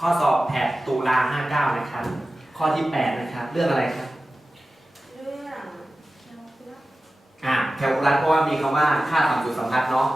ข้อสอบแผดตุลา59 นะครับ ข้อที่ 8 นะครับ เรื่องอะไรครับ เรื่องอ่าแคลคูลัสเพราะว่ามีคำว่าค่าต่ำสุดสัมพัทธ์เนาะ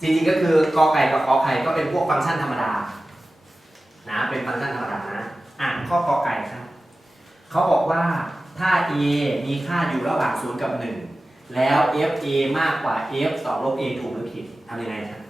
จริงๆ ก็คือกอไก่กับขอไข่ก็เป็นพวกฟังก์ชันธรรมดา นะ เป็นฟังก์ชันธรรมดานะ อ่านข้อกอไก่ครับ เขาบอกว่าถ้า a มีค่าอยู่ระหว่าง 0 กับ 1 แล้ว f a มากกว่า f 2ลบ a ถูกหรือผิดทำยังไงครับ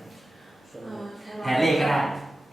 เอ่อแทนเลขก็ได้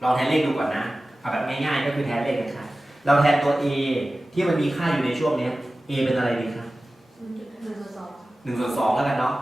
ลองแทนเลขดูก่อนนะ เอาแบบง่ายๆ ก็คือแทนเลขนะครับเราแทนตัว a ที่มันมีค่าอยู่ในช่วงเนี้ย a เป็นอะไรดีครับหนึ่งจุดสองหนึ่งส่วนสองแล้วกันเนาะ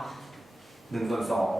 หนึ่งส่วนสอง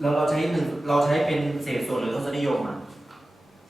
เราเราใช้หนึ่งเราใช้เป็นเศษส่วนหรือทศนิยมอะ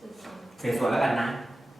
จุดสองเศษส่วนแล้วกันนะ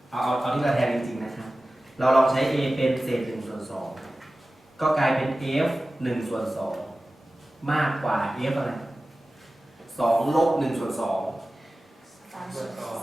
เอาเอาเอาที่เราแทนจริงๆนะครับเราลองใช้ a เป็นเศษหนึ่งส่วนสองก็กลายเป็น f หนึ่งส่วนสองมากกว่า f อะไรสองลบหนึ่งส่วนสอง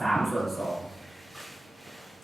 สามส่วนสอง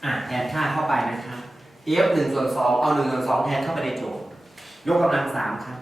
อะแทนค่าเข้าไปนะครับ f หนึ่งส่วนสองเอาหนึ่งส่วนสองแทนเข้าไปในโจทย์ยกกำลังสามครับ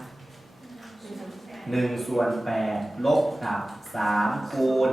หนึ่งจุดแปดหนึ่งส่วนแปดลบกับสามคูณ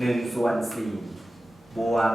หนึ่งส่วนสี่บวก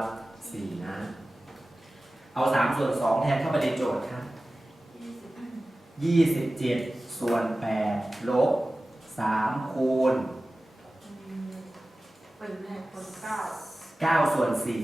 สี่นะ เอาสามส่วนสองแทนเข้าไปในโจทย์ครับยี่สิบยี่สิบเจ็ดส่วนแปดลบสามคูณ เป็นแรกคนเก้าเก้าส่วนสี่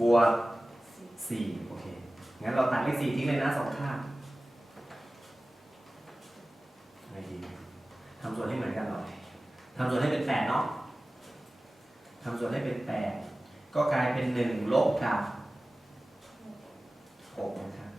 บวกสี่สี่โอเค งั้นเราตัดเลขสี่ทิ้งเลยนะสองข้างไงดีทำส่วนให้เหมือนกันหน่อยทำส่วนให้เป็นแปดเนาะทำส่วนให้เป็นแปดก็กลายเป็นหนึ่งลบกับหกนะครับ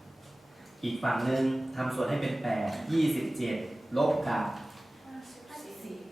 อีกฝั่งหนึ่งทำส่วนให้เป็นแปดยี่สิบเจ็ดลบกับห้า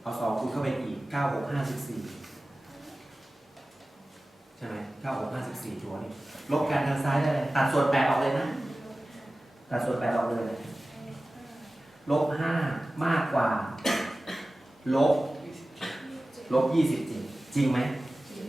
เอาสองคูณเข้าไปอีกเก้าหกห้าสิบสี่ใช่ไหมเก้าหกห้าสิบสี่ตัวนี่ลบกันทางซ้ายได้เลยตัดส่วนแปดออกเลยนะ ตัดส่วนแปดออกเลยลบห้ามากกว่า ลบ ลบยี่สิบจริง จริงไหม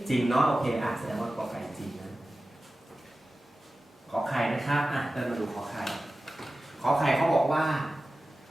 จริงเนาะโอเคอะแสดงว่ากอไก่จริงนะ ขอไข่นะครับอะเดินมาดูขอไข่ ขอไข่เขาบอกว่า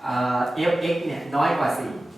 เอ่อ fx เนี่ยน้อยกว่า4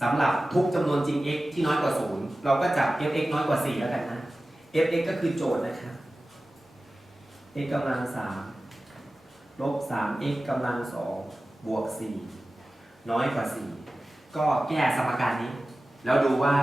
สำหรับทุกจำนวนจริง x ที่น้อยกว่า 0 เราก็จับ fx น้อยกว่า 4 แล้วกันนะ fx ก็คือโจทย์นะครับ x กำลัง 3 ลบ 3x กำลัง 2 บวก 4 น้อยกว่า 4 ก็แก้สมการนี้ แล้วดูว่า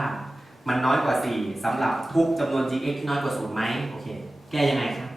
มันน้อยกว่า 4สำหรับทุกจำนวนจริง x ที่น้อยกว่า 0 ไหมโอเค แก้ยังไงครับ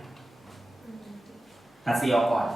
ตัด 4 ออกก่อน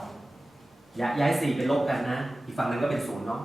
ย้ายย้าย4ไปลบกันนะ อีกฝั่งหนึงก็เป็น 0 เนาะ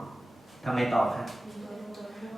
ทำไงต่อครับ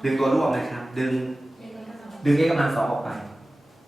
ดึงตัวร่วมนะครับ ดึง ดึง x กำลัง2ออกไป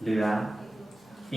เหลือ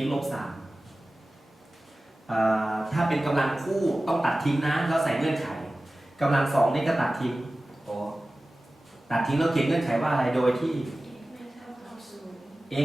x ลบ3เอ่อถ้าเป็นกำลังคู่ต้องตัดทิ้งนะแล้วใส่เงื่อนไขกำลังสองนี่ก็ตัดทิ้งโอ้ตัดทิ้งแล้วเขียนเงื่อนไขว่าอะไรโดยที่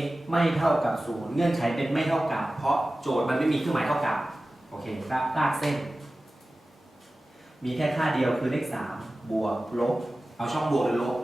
x ไม่เท่ากับ0เงื่อนไขเป็นไม่เท่ากับ เพราะโจทย์มันไม่มีเครื่องหมายเท่ากับโอเคลากลากเส้น มีแค่ค่าเดียวคือเลข3บวกลบ เอาช่องบวกหรือลบ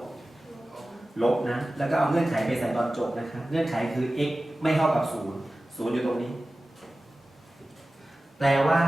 ลบนะ แล้วก็เอาเงื่อนไขไปใส่ตอนจบนะครับ เงื่อนไขคือ x ไม่เท่ากับ 0 0 อยู่ตรงนี้ แปลว่า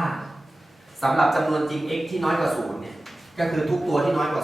สำหรับจำนวนจริง x ที่น้อยกว่า 0 เนี่ย ก็คือทุกตัวที่น้อยกว่า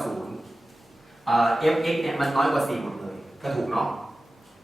0 เอ่อ fx เนี่ยมันน้อยกว่า 4 หมดเลย ก็ถูกเนาะ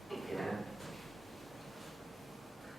โอเคนะ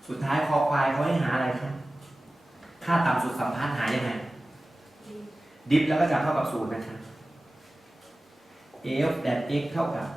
สุดท้ายคอควายเขาให้หาอะไรครับ ค่าต่ำสุดสัมพันธ์หายังไง ดิฟแล้วก็จะเท่ากับ 0 นะครับ f แดด x เท่ากับ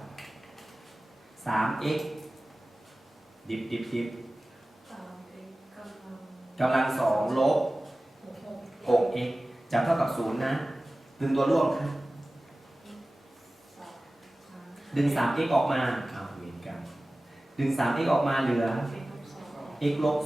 3x ดิฟดิฟดิฟกำลัง2ลบ 6x จะเท่ากับ 0 นะ ดึงตัวร่วมครับดึง 3x ออกมาอ้าวเวียนกัน ดึง 3x ออกมาเหลือ x ลบ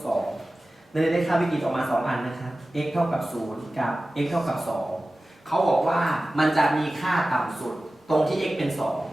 2เลยได้ค่าวิกฤตออกมา 2 อันนะครับ x เท่ากับ 0 กับ x เท่ากับ 2 เขาบอกว่ามันจะมีค่าต่ำสุดตรงที่ x เป็น 2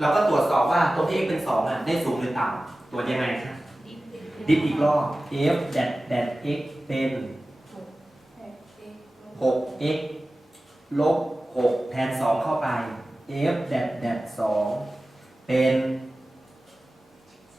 เราก็ตรวจสอบว่าตรงที่ x เป็น2อะได้สูงหรือต่ำตัวยังไงครับดิฟอีกรอบ f แดดแดด x เป็น 6x ลบ 6 แทน 2 เข้าไป f แดดแดด2เป็น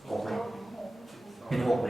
6ไหมเป็น6ไหม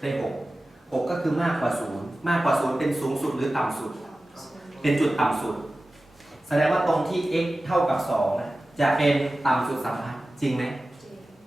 ได้ 6 6 ก็คือมากกว่า 0 มากกว่า 0 เป็นสูงสุดหรือต่ำสุด เป็นจุดต่ำสุด แสดงว่าตรงที่ x เท่ากับ2นะ จะเป็นต่ำสุดสัมพัทธ์จริงไหม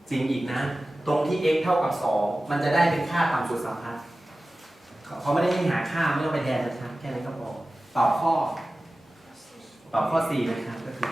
จริงอีกนะ ตรงที่ x เท่ากับ 2 มันจะได้เป็นค่าต่ำสุดสัมพัทธ์เขาไม่ได้ให้หาค่าไม่ต้องไปแทนนะครับแค่นั้นก็พอตอบข้อตอบข้อ 4 นะครับก็คือ